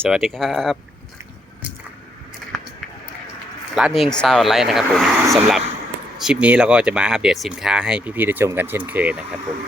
สวัสดีครับร้านเฮงซาวไลท์นะครับผมสำหรับคลิปนี้เราก็จะมาอัปเดตสินค้าให้พี่ๆได้ชมกันเช่นเคยนะครับผม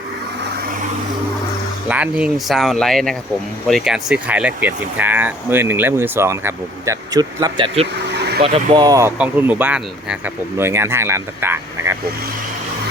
ร้านเฮงซาวไลท์นะครับผมบริการซื้อขายแลกเปลี่ยนสินค้ามือหนึ่งและมือสองนะครับผมจัดชุดรับจัดชุดกทบกองทุนหมู่บ้านนะครับผมหน่วยงานห้างร้านต่างๆนะครับผม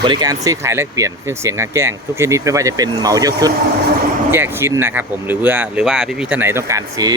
บริการซื้อขายแลกเปลี่ยนเครื่องเสียงกางแจ้งทุกชนิดไม่ว่าจะเป็นเหมายกชุด แยกชิ้นนะครับ ผมหรือว่าหรือว่าพี่ๆท่านไหนต้องการซื้อ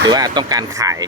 หรือว่าต้องการขาย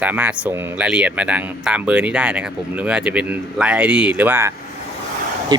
สามารถส่งรายละเอียดมาดังตามเบอร์นี้ได้นะครับ ผมหรือว่าจะเป็นไลน์ไอดีหรือว่า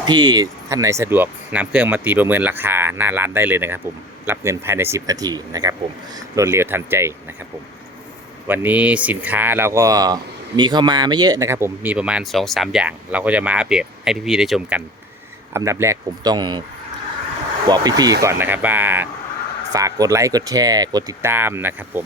พี่ๆท่านไหนสะดวกนำเครื่องมาตีประเมินราคาหน้าร้านได้เลยนะครับ ผมรับเงินภายใน 10 นาทีนะครับ ผมรวดเร็วทันใจนะครับ ผม วันนี้สินค้าเราก็มีเข้ามาไม่เยอะนะครับ ผมมีประมาณ 2-3 อย่าง เราก็จะมาอัปเดตให้พี่ๆได้ชมกันอันดับแรกผมต้อง บอกพี่ๆก่อนนะครับว่าฝากกดไลค์กดแชร์กดติดตามนะครับผม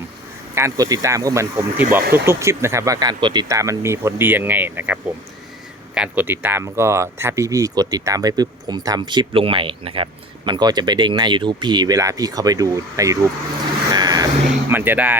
การกดติดตามก็เหมือนผมที่บอกทุกๆคลิปนะครับ ว่าการกดติดตามมันมีผลดียังไงนะครับผมการกดติดตามมันก็ถ้าพี่ๆกดติดตามไปปุ๊บผมทำคลิปลงใหม่นะครับ มันก็จะไปเด้งหน้า YouTube พี่เวลาพี่เข้าไปดูใน YouTube อ่ามันจะได้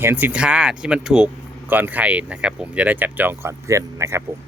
เห็นสินค้าที่มันถูกก่อนใครนะครับ ผมจะได้จับจองก่อนเพื่อนนะครับผม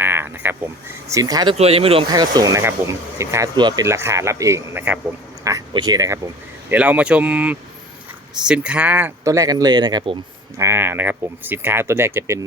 อ่านะครับผมสินค้าทุกตัวยังไม่รวมค่าขนส่งนะครับผมสินค้าทุกตัวเป็นราคารับเองนะครับผมอะโอเคนะครับผมเดี๋ยวเรามาชมสินค้าตัวแรกกันเลยนะครับผมอ่านะครับผมสินค้าตัวแรกจะเป็น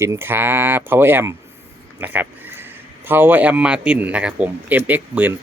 สินค้า power amp นะครับ power amp martin นะครับผม mx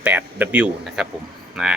18 w นะครับผมอ่า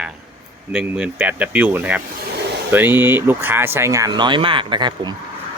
18 w นะครับตัวนี้ลูกค้าใช้งานน้อยมากนะครับผม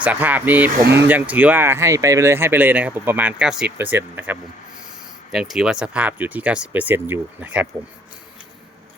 สภาพนี้ผมยังถือว่าให้ไปเลยให้ไปเลยนะครับ ผมประมาณ 90%นะครับผมยังถือว่าสภาพอยู่ที่ 90%อยู่นะครับผม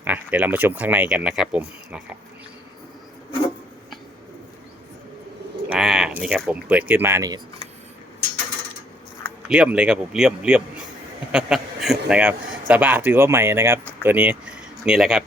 อะเดี๋ยวเรามาชมข้างในกันนะครับผมนะครับอ่านี่ครับผมเปิดขึ้นมานี่เลี่ยมเลยครับผมเลี่ยมเลี่ยมนะครับสภาพถือว่าใหม่นะครับ ตัวนี้นี่แหละครับ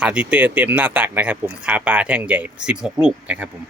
ทานทิเตอร์เต็มหน้าตักนะครับ ผมคาปลาแท่งใหญ่ 16 ลูกนะครับผม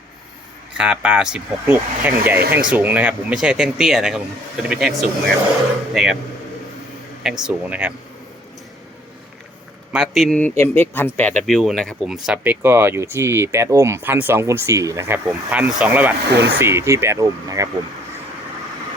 คาปลา 16 ลูกแท่งใหญ่แท่งสูงนะครับ ผมไม่ใช่แท่งเตี้ยนะครับผมตัวนี้เป็นแท่งสูงนะครับนี่ครับแท่งสูงนะครับมาติน MX 1 8 W นะครับผมสเปคก็อยู่ที่ 8 โอห์ม1,200คูณ4นะครับผม1,200วัตต์คูณ4ที่ 8 โอห์มนะครับผม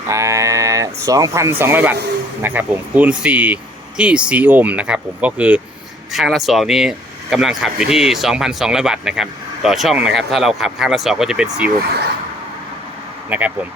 อ่า2,200วัตต์นะครับผมคูณ4ที่ 4 โอห์มนะครับผมก็คือข้างละสองนี้กำลังขับอยู่ที่ 2,200 วัตต์นะครับ ต่อช่องนะครับ ถ้าเราขับข้างละสองก็จะเป็นซีโอมนะครับผม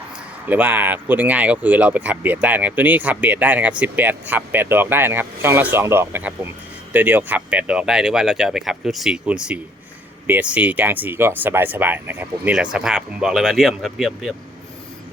หรือว่าพูดง่ายๆก็คือเราไปขับเบียดได้นะครับ ตัวนี้ขับเบียดได้นะครับ 18 ขับ 8 ดอกได้นะครับ ช่องละ 2 ดอกนะครับ ผมตัวเดียวขับ 8 ดอกได้หรือว่าเราจะไปขับชุด4คูณ4เบส4กลาง 4 ก็สบายๆนะครับ ผมนี่แหละสภาพผมบอกเลยว่าเลี่ยมครับเลี่ยมเลี่ยม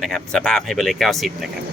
นะครับ สภาพให้ไปเลย 90 นะครับ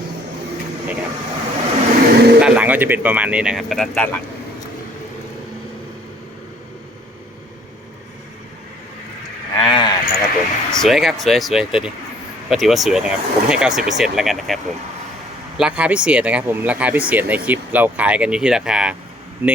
นี่ครับด้านหลังก็จะเป็นประมาณนี้นะครับด้านด้านหลัง อ่า นะครับผม สวยครับสวยสวยตัวนี้ก็ถือว่าสวยนะครับ ผมให้ 90%แล้วกันนะครับผม ราคาพิเศษนะครับผมราคาพิเศษในคลิปเราขายกันอยู่ที่ราคา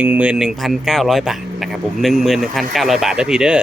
11,900 บาทนะครับผม11,900 บาทนะพี่เด้อ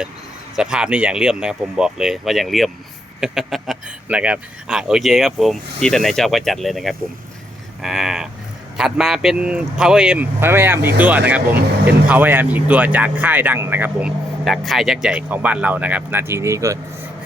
สภาพนี่อย่างเลี่ยมนะครับผมบอกเลยว่าอย่างเลี่ยมนะครับอ่าโอเคครับผมที่ท่านไหนชอบก็จัดเลยนะครับผมอ่าถัดมาเป็น power m power m อีกตัวนะครับผมเป็น power m อีกตัวจากค่ายดังนะครับผมจากค่ายยักษ์ใหญ่ของบ้านเรานะครับ นาทีนี้ก็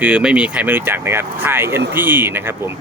คือไม่มีใครไม่รู้จักนะครับค่าย NPE นะครับผม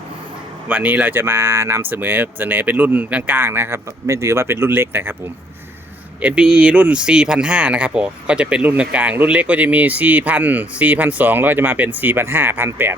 วันนี้เราจะมานำเสนอเสนอเป็นรุ่นกลางๆนะครับ ไม่ถือว่าเป็นรุ่นเล็กนะครับผม NPE รุ่น 4,500 นะครับผมก็จะเป็นรุ่นกลางรุ่นเล็กก็จะมี 4,000 4,200 แล้วก็จะมาเป็น 4,500 1,800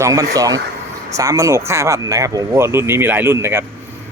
2,200 3,600 5,000 นะครับผมโอ้รุ่นนี้มีหลายรุ่นนะครับ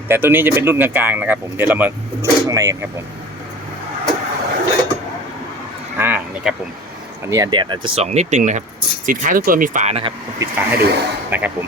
แต่ตัวนี้จะเป็นรุ่นกลางๆนะครับผมเดี๋ยวเรามาชมข้างในกันครับผมอ่านี่ครับผม อันนี้แดดอาจจะส่องนิดนึงนะครับ สินค้าทุกตัวมีฝานะครับปิดฝาให้ดูนะครับผม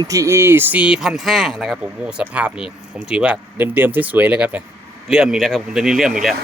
NPE C1005 นะครับผมสภาพนี้ ผมถือว่าเดิมๆสวยๆเลยครับเนี่ยเลื่อมอีกแล้วครับผมตัวนี้เลื่อมอีกแล้ว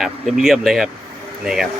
ครับเลื่อมๆเลยครับนี่ครับ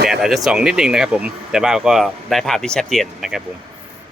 แดดอาจจะส่องนิดนึงนะครับผมแต่ว่าก็ได้ภาพที่ชัดเจนนะครับผม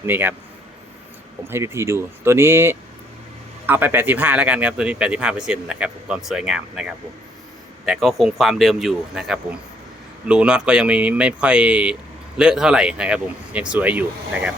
นี่ครับ ผมให้พี่ๆดู ตัวนี้เอาไป 85 แล้วกันครับตัวนี้ 85%นะครับผมความสวยงามนะครับผมแต่ก็คงความเดิมอยู่นะครับผม รูน็อตก็ยังไม่ไม่ค่อยเลอะเท่าไหร่นะครับผมยังสวยอยู่นะครับ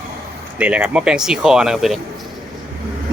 นี่แหละครับหม้อแปลงซีคอนะครับตัวนี้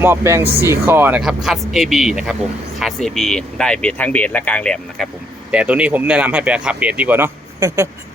หม้อแปลงซีคอนะครับคัส AB นะครับผมคัส AB ได้เบสทั้งเบสและกลางแหลมนะครับผมแต่ตัวนี้ผมแนะนำให้ไปขับเบสดีกว่าเนาะ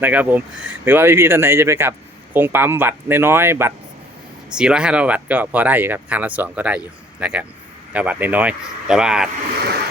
นะครับผมหรือว่าพี่ๆท่านไหนจะไปขับคงปั๊มบัตรน้อยๆบัตร400 500วัตต์ก็พอได้อยู่ครับข้างละสองก็ได้อยู่นะครับถ้าวัตต์น้อยๆแต่ว่า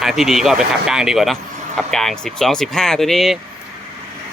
ทางที่ดีก็ไปขับกลางดีกว่าเนาะขับกลาง 12 15 ตัวนี้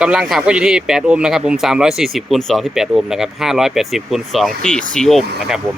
กำลังขับก็อยู่ที่ 8 โอห์มนะครับผม 340คูณ2ที่ 8 โอห์มนะครับ 580คูณ2ที่ 4 โอห์มนะครับผม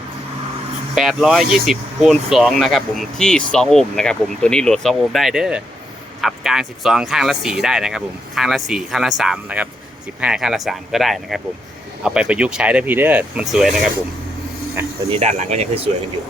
820คูณ2นะครับผมที่ 2 โอห์มนะครับผม ตัวนี้โหลด 2 โอห์มได้เด้อขับกลาง 12 ข้างละ 4 ได้นะครับผม ข้างละ 4 ข้างละ 3 นะครับ 15 ข้างละ 3 ก็ได้นะครับผม เอาไปประยุกต์ใช้ได้พี่เด้อ มันสวยนะครับผมอะตัวนี้ด้านหลังก็ยังสวยกันอยู่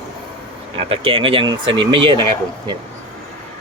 อ่าตะแกรงก็ยังสนิมไม่เยอะนะครับผมเนี่ย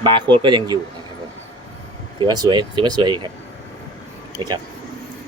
บาร์โค้ดก็ยังอยู่นะครับผม ถือว่าสวย ถือว่าสวยครับ นี่ครับ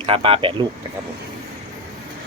คาปลาแปดลูกนะครับผม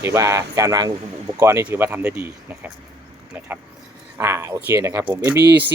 ถือว่าการวางอุปกรณ์นี่ถือว่าทำได้ดีนะครับนะครับ อ่าโอเคนะครับผม NBC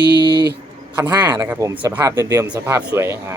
พันห้านะครับผมสภาพเดิมๆสภาพสวยอ่า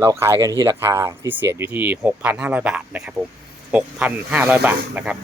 เราขายกันที่ราคาพิเศษอยู่ที่ 6,500 บาทนะครับผม6,500 บาทนะครับ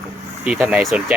ที่ท่านไหนสนใจ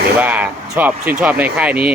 หรือว่าชอบชื่นชอบในค่ายนี้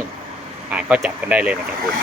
อ่าก็จัดกันได้เลยนะครับผม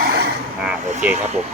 อ่าโอเคครับผม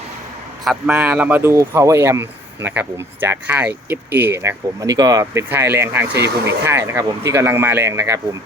ถัดมาเรามาดู Power M นะครับผมจากค่าย FA นะครับผมอันนี้ก็เป็นค่ายแรงทางชัยภูมิอีกค่ายนะครับผมที่กำลังมาแรงนะครับผม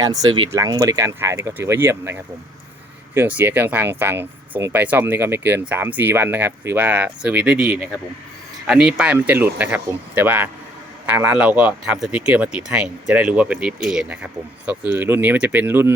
การเซอร์วิสหลังบริการขายนี่ก็ถือว่าเยี่ยมนะครับผมเครื่องเสียเครื่องพังฟังฝงไปซ่อมนี่ก็ไม่เกิน 3-4 วันนะครับถือว่าเซอร์วิสได้ดีนะครับผมอันนี้ป้ายมันจะหลุดนะครับผมแต่ว่าทางร้านเราก็ทำสติกเกอร์มาติดให้ จะได้รู้ว่าเป็น FA นะครับผมก็คือรุ่นนี้มันจะเป็นรุ่น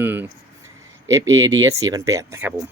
FA DS 4008 นะครับผม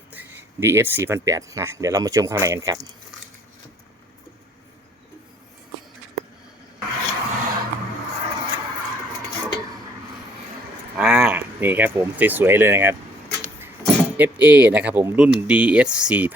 DS 4008นะเดี๋ยวเรามาชมข้างในกันครับ อ่า นี่ครับผมสวยๆเลยนะครับ FA นะครับผมรุ่น DS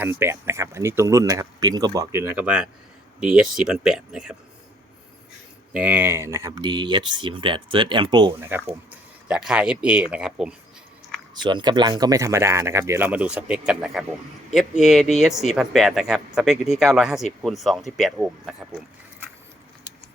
4008นะครับ อันนี้ตรงรุ่นนะครับปิ้นก็บอกอยู่นะครับว่า DS 4008นะครับแน่นะครับ DS 4 First Amp Pro นะครับผมจากค่าย FA นะครับผมส่วนกำลังก็ไม่ธรรมดานะครับ เดี๋ยวเรามาดูสเปคกันนะครับผม FA DS 4008นะครับ สเปคอยู่ที่ 950คูณ2ที่ 8 โอห์มนะครับผม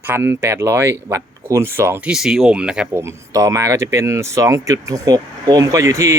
1,800วัตต์คูณ 2 ที่ 4 โอห์มนะครับผม ต่อมาก็จะเป็น 2.6 โอห์มก็อยู่ที่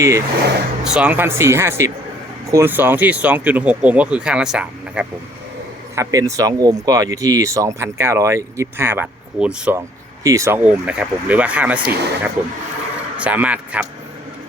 2,450 คูณ 2 ที่ 2.6 โอห์มก็คือข้างละ 3 นะครับผม ถ้าเป็น 2 โอห์มก็อยู่ที่ 2,925 วัตต์คูณ 2 ที่ 2 โอห์มนะครับผม หรือว่าข้างละ 4 นะครับผม สามารถขับ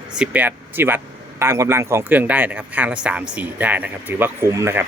18 ที่วัตต์ตามกำลังของเครื่องได้นะครับ ข้างละ 3 4 ได้นะครับ ถือว่าคุ้มนะครับ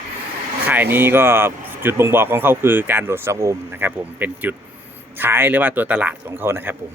ค่ายนี้ก็ จุดบ่งบอกของเขาคือการโหลด2โอมนะครับ ผมเป็นจุดขายหรือว่าตัวตลาดของเขานะครับ ผม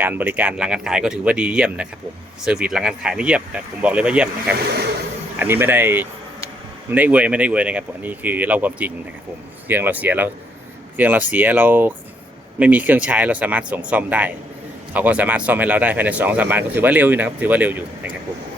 การบริการหลังการขายก็ถือว่าดีเยี่ยมนะครับผมเซอร์วิสหลังการขายนี่เยี่ยมนะผมบอกเลยว่าเยี่ยมนะครับ อันนี้ไม่ได้ไม่ได้อวยไม่ได้อวยนะครับผมอันนี้คือเล่าความจริงนะครับ ผมเครื่องเราเสียเราเครื่องเราเสียเราไม่มีเครื่องใช้เราสามารถส่งซ่อมได้ เขาก็สามารถซ่อมให้เราได้ภายในสองสามวันก็ถือว่าเร็วอยู่นะครับ ถือว่าเร็วอยู่นะครับผม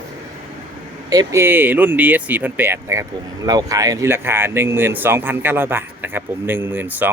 FA รุ่น DS 4008 นะครับผม เราขายกันที่ราคา 12,900 บาทนะครับผม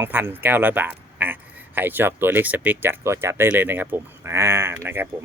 12,900 บาท อะ ใครชอบตัวเล็กสเปคจัดก็จัดได้เลยนะครับผม อ่า นะครับผม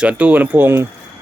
ส่วนตู้ลำโพง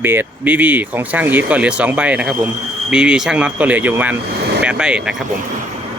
เบส BV ของช่างยีก็เหลือ 2 ใบนะครับผม BV ช่างน็อตก็เหลืออยู่ประมาณ 8 ใบนะครับผม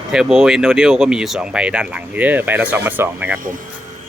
เทอร์โบเอนโนเดลก็มีอยู่ 2 ใบด้านหลังนี่เด้อ ใบละ2 2 0นะครับผม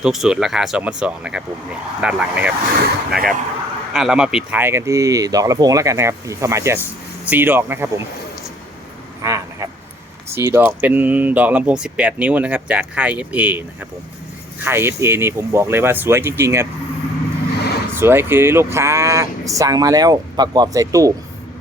ทุกสูตรราคา2 2 0 0นะครับผม นี่ ด้านหลังนะครับ นะครับ อะเรามาปิดท้ายกันที่ดอกลำพงแล้วกันนะครับนี่เข้ามาจะสี่ดอกนะครับผมอ่านะครับสี่ดอกเป็นดอกลำโพง 18 นิ้วนะครับ จากค่าย FA นะครับผมค่าย FA นี่ผมบอกเลยว่าสวยจริงๆครับ สวยคือลูกค้าสั่งมาแล้วประกอบใส่ตู้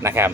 นะครับ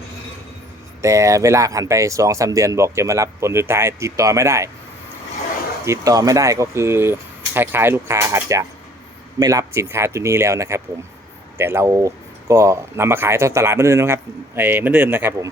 แต่เวลาผ่านไปสองสาเดือนบอกจะมารับผลสุดท้ายติดต่อไม่ได้ ติดต่อไม่ได้ก็คือคล้ายๆ ลูกค้าอาจจะไม่รับสินค้าตัวนี้แล้วนะครับผม แต่เราก็นำมาขายทอดตลาดเหมือนเดิมนะครับเออเหมือนเดิมนะครับผม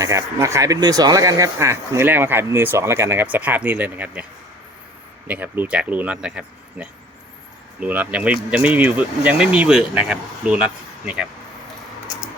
นะครับ มาขายเป็นมือสองแล้วกันครับอะมือแรกมาขายเป็นมือสองแล้วกันนะครับ สภาพนี้เลยนะครับเนี่ยนี่ครับดูจากรูน็อตนะครับเนี่ยรูน็อตยังไม่ยังไม่มียังไม่มีเบอร์นะครับรูน็อตนี่ครับ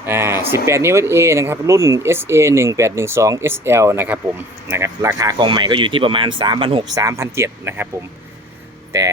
อ่า18นิ้ว A นะครับรุ่น SA 1812 SL นะครับผมนะครับราคาของใหม่ก็อยู่ที่ประมาณ 3,600 3,700 นะครับผมแต่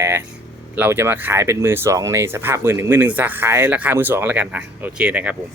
เราจะมาขายเป็นมือสองในสภาพมือหนึ่งมือหนึ่งจะขายราคามือสองแล้วกันอะโอเคนะครับผม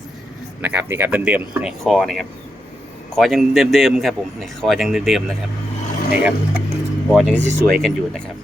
นะครับนี่ครับเดิมๆในคอนะครับคอยังเดิมๆครับผมนี่คอยังเดิมๆนะครับนี่ครับคอยังสวยกันอยู่นะครับ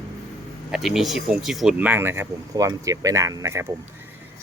อาจจะมีขี้ฟงขี้ฝุ่นบ้างนะครับ ผมเพราะว่ามันเก็บไว้นานนะครับผม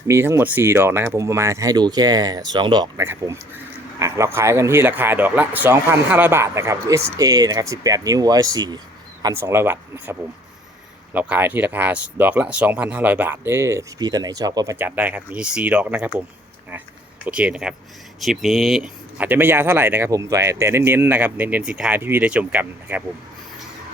มีทั้งหมด 4 ดอกนะครับ ผมประมาณให้ดูแค่ 2 ดอกนะครับผมอะเราขายกันที่ราคาดอกละ 2,500 บาทนะครับ SA นะครับ 18 นิ้ว104 1,200วัตต์นะครับผม เราขายที่ราคาดอกละ 2,500 บาทเด้อพี่ๆตัวไหนชอบก็มาจัดได้ครับ มี 4 ดอกนะครับผมอะโอเคนะครับ คลิปนี้อาจจะไม่ยาวเท่าไหร่นะครับผม แต่แต่เน้นๆนะครับ เน้นๆสินค้าที่พี่ได้ชมกันนะครับผม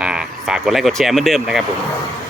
อ่าฝากกดไลค์กดแชร์เหมือนเดิมนะครับผม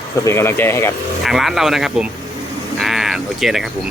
เพื่อเป็นกำลังใจให้กับทางร้านเรานะครับผมอ่าโอเคนะครับผม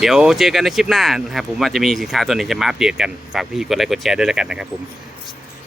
เดี๋ยวเจอกันในคลิปหน้านะครับผมว่าจะมีสินค้าตัวไหนจะมาอัปเดตกันฝากพี่กดไลค์กดแชร์ด้วยแล้วกันนะครับผม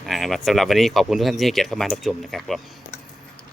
อ่าสำหรับวันนี้ขอบคุณทุกท่านที่ให้เกียรติเข้ามารับชมนะครับผม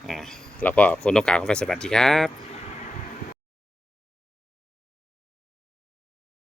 อ่า แล้วก็คนต้องการขอสวัสดีครับ